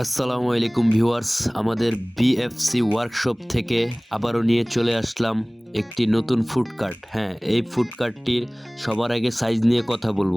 আসসালামু আলাইকুম ভিউয়ার্স, আমাদের বিএফসি ওয়ার্কশপ থেকে আবারও নিয়ে চলে আসলাম একটি নতুন ফুড কার্ট হ্যাঁ এই ফুড কার্টটির সবার আগে সাইজ নিয়ে কথা বলব।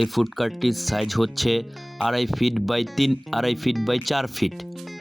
এই ফুড কার্টটির সাইজ হচ্ছে আড়াই ফিট বাই তিন, আড়াই ফিট বাই চার ফিট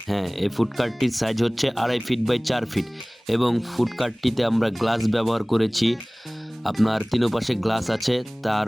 হ্যাঁ এই ফুড কার্টটির সাইজ হচ্ছে আড়াই ফিট বাই চার ফিট এবং ফুড কার্টটিতে আমরা গ্লাস ব্যবহার করেছি। আপনার তিনো পাশে গ্লাস আছে, তার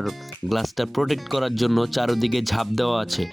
গ্লাসটা প্রোটেক্ট করার জন্য চারোদিকে ঝাঁপ দেওয়া আছে।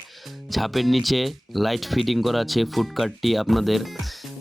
ঝাঁপের নিচে লাইট ফিটিং করা আছে ফুড কার্টটি আপনাদের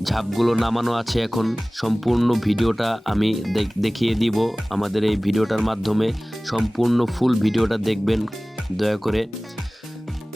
ঝাঁপগুলো নামানো আছে এখন। সম্পূর্ণ ভিডিওটা আমি দেখ- দেখিয়ে দিব। আমাদের এই ভিডিওটার মাধ্যমে সম্পূর্ণ ফুল ভিডিওটা দেখবেন। দয়া করে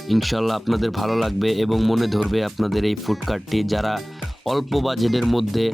ইনশাল্লাহ আপনাদের ভালো লাগবে এবং মনে ধরবে আপনাদের এই ফুড কার্টটি যারা অল্প বাজেটের মধ্যে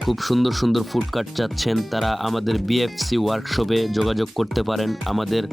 খুব সুন্দর সুন্দর ফুড কার্ট চাচ্ছেন, তারা আমাদের বিএফসি ওয়ার্কশপে যোগাযোগ করতে পারেন। আমাদের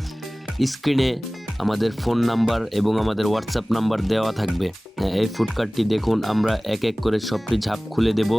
স্ক্রিনে আমাদের ফোন নাম্বার এবং আমাদের হোয়াটসঅ্যাপ নাম্বার দেওয়া থাকবে। হ্যাঁ, এই ফুড কার্টটি দেখুন আমরা এক এক করে সবটি ঝাঁপ খুলে দেব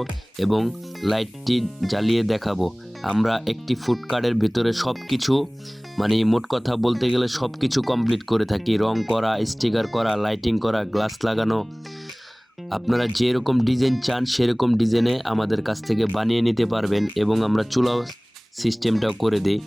এবং লাইটটি জ্বালিয়ে দেখাবো। আমরা একটি ফুড কার্টের ভিতরে সব কিছু মানে মোট কথা বলতে গেলে সব কিছু কমপ্লিট করে থাকি। রং করা স্টিকার করা লাইটিং করা গ্লাস লাগানো। আপনারা যেরকম ডিজাইন চান সেরকম ডিজাইনে আমাদের কাছ থেকে বানিয়ে নিতে পারবেন এবং আমরা চুলাও সিস্টেমটাও করে দিই।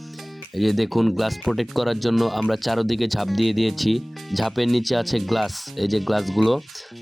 এই যে দেখুন গ্লাস প্রোটেক্ট করার জন্য আমরা চারোদিকে ঝাঁপ দিয়ে দিয়েছি। ঝাঁপের নিচে আছে গ্লাস এই যে গ্লাসগুলো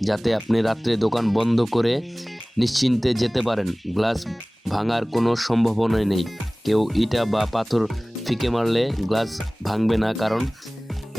যাতে আপনি রাত্রে দোকান বন্ধ করে নিশ্চিন্তে যেতে পারেন। গ্লাস ভাঙার কোনো সম্ভাবনা নেই। কেউ ইটা বা পাথর ফিকে মারলে গ্লাস ভাঙবে না, কারণ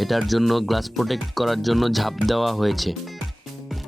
এটার জন্য গ্লাস প্রোটেক্ট করার জন্য ঝাঁপ দেওয়া হয়েছে।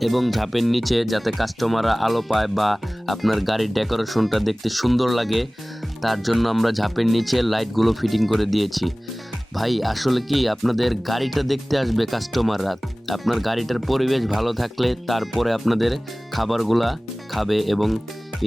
এবং ঝাঁপের নিচে যাতে কাস্টমাররা আলো পায় বা আপনার গাড়ির ডেকোরেশনটা দেখতে সুন্দর লাগে তার জন্য আমরা ঝাঁপের নিচে লাইটগুলো ফিটিং করে দিয়েছি। ভাই, আসলে কি আপনাদের গাড়িটা দেখতে আসবে কাস্টমাররা? আপনার গাড়িটার পরিবেশ ভালো থাকলে তারপরে আপনাদের খাবারগুলা খাবে এবং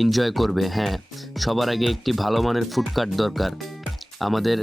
এনজয় করবে হ্যাঁ। সবার আগে একটি ভালো মানের ফুডকার্ট দরকার। আমাদের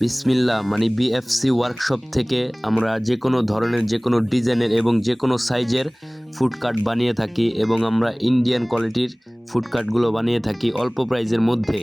বিসমিল্লা মানে বিএফসি ওয়ার্কশপ থেকে আমরা যে কোনো ধরনের, যে কোনো ডিজাইনের এবং যে কোনো সাইজের ফুড কার্ট বানিয়ে থাকি এবং আমরা ইন্ডিয়ান কোয়ালিটির ফুড কার্টগুলো বানিয়ে থাকি অল্প প্রাইজের মধ্যে।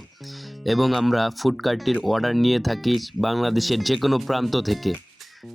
এবং আমরা ফুড কার্টটির অর্ডার নিয়ে থাকি বাংলাদেশের যে কোনো প্রান্ত থেকে।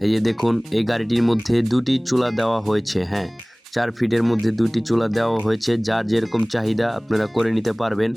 এই যে দেখুন, এই গাড়িটির মধ্যে দুটি চুলা দেওয়া হয়েছে হ্যাঁ। চার ফিটের মধ্যে দুটি চুলা দেওয়া হয়েছে, যার যেরকম চাহিদা আপনারা করে নিতে পারবেন।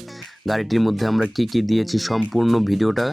গাড়িটির মধ্যে আমরা কি কি দিয়েছি সম্পূর্ণ ভিডিওটা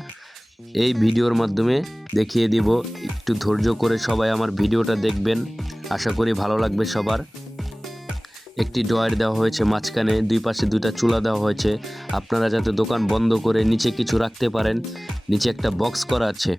এই ভিডিওর মাধ্যমে দেখিয়ে দিব। একটু ধৈর্য করে সবাই আমার ভিডিওটা দেখবেন। আশা করি ভালো লাগবে সবার। একটি ড্রয়ার দেওয়া হয়েছে, মাঝখানে দুই পাশে দুইটা চুলা দেওয়া হয়েছে। আপনারা যাতে দোকান বন্ধ করে নিচে কিছু রাখতে পারেন, নিচে একটা বক্স করা আছে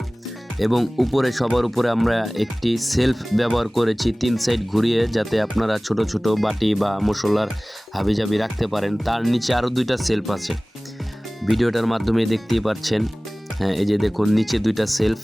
এবং উপরে, সবার উপরে আমরা একটি সেলফ ব্যবহার করেছি, তিন সাইড ঘুরিয়ে যাতে আপনারা ছোট ছোট বাটি বা মশলার হাবিজাবি রাখতে পারেন। তার নিচে আরও দুইটা সেলফ আছে। ভিডিওটার মাধ্যমে দেখতেই পাচ্ছেন। হ্যাঁ এই যে দেখুন, নিচে দুইটা সেলফ।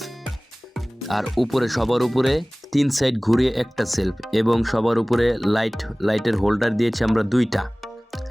আর উপরে, সবার উপরে তিন সাইড ঘুরিয়ে একটা সেলফ এবং সবার উপরে লাইট লাইটের হোল্ডার দিয়েছি আমরা দুইটা।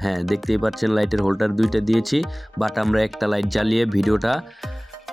হ্যাঁ দেখতেই পাচ্ছেন লাইটের হোল্ডার দুইটা দিয়েছি বাট আমরা একটা লাইট জ্বালিয়ে ভিডিওটা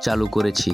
চালু করেছি।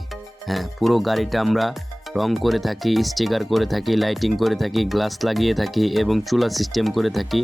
হ্যাঁ পুরো গাড়িটা আমরা রং করে থাকি স্টিকার করে থাকি লাইটিং করে থাকি গ্লাস লাগিয়ে থাকি এবং চুলা সিস্টেম করে থাকি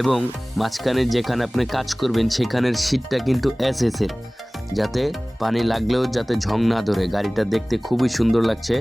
এবং মাঝখানে যেখানে আপনি কাজ করবেন, সেখানের সিটটা কিন্তু এস এর যাতে পানি লাগলেও যাতে ঝং না ধরে। গাড়িটা দেখতে খুবই সুন্দর লাগছে।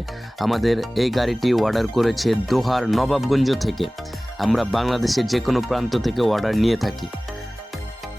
আমাদের এই গাড়িটি অর্ডার করেছে দোহার নবাবগঞ্জ থেকে। আমরা বাংলাদেশের যে কোনো প্রান্ত থেকে অর্ডার নিয়ে থাকি।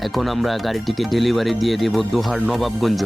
এখন আমরা গাড়িটিকে ডেলিভারি দিয়ে দেব দোহার নবাবগঞ্জ।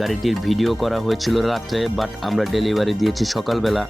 গাড়িটির ভিডিও করা হয়েছিল রাত্রে বাট আমরা ডেলিভারি দিয়েছি সকালবেলা।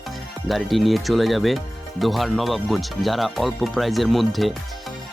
গাড়িটি নিয়ে চলে যাবে দোহার নবাবগঞ্জ। যারা অল্প প্রাইজের মধ্যে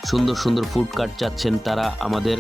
সুন্দর সুন্দর ফুড কার্ট চাচ্ছেন, তারা আমাদের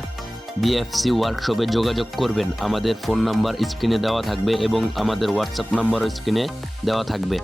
বিএফসি ওয়ার্কশপে যোগাযোগ করবেন। আমাদের ফোন নাম্বার স্ক্রিনে দেওয়া থাকবে এবং আমাদের হোয়াটসঅ্যাপ নাম্বারও স্ক্রিনে দেওয়া থাকবে।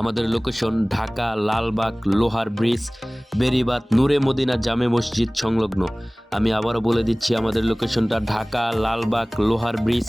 আমাদের লোকেশন ঢাকা লালবাগ লোহার ব্রিজ, বেরিবাদ, নূরে মদিনা জামে মসজিদ সংলগ্ন। আমি আবারও বলে দিচ্ছি, আমাদের লোকেশনটা ঢাকা লালবাগ লোহার ব্রিজ,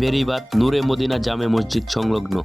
বেরিবাদ, নূরে মদিনা জামে মসজিদ সংলগ্ন।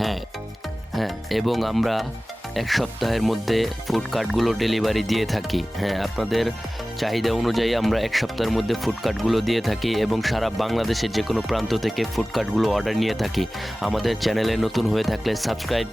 হ্যাঁ হ্যাঁ এবং আমরা এক সপ্তাহের মধ্যে ফুড কার্টগুলো ডেলিভারি দিয়ে থাকি। হ্যাঁ আপনাদের চাহিদা অনুযায়ী আমরা এক সপ্তাহের মধ্যে ফুড কার্টগুলো দিয়ে থাকি এবং সারা বাংলাদেশের যে কোনো প্রান্ত থেকে ফুড কার্টগুলো অর্ডার নিয়ে থাকি। আমাদের চ্যানেলে নতুন হয়ে থাকলে সাবস্ক্রাইব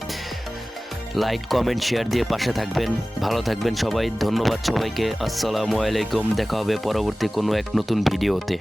লাইক কমেন্ট শেয়ার দিয়ে পাশে থাকবেন। ভালো থাকবেন সবাই, ধন্যবাদ সবাইকে। আসসালামু আলাইকুম, দেখা হবে পরবর্তী কোনো এক নতুন ভিডিওতে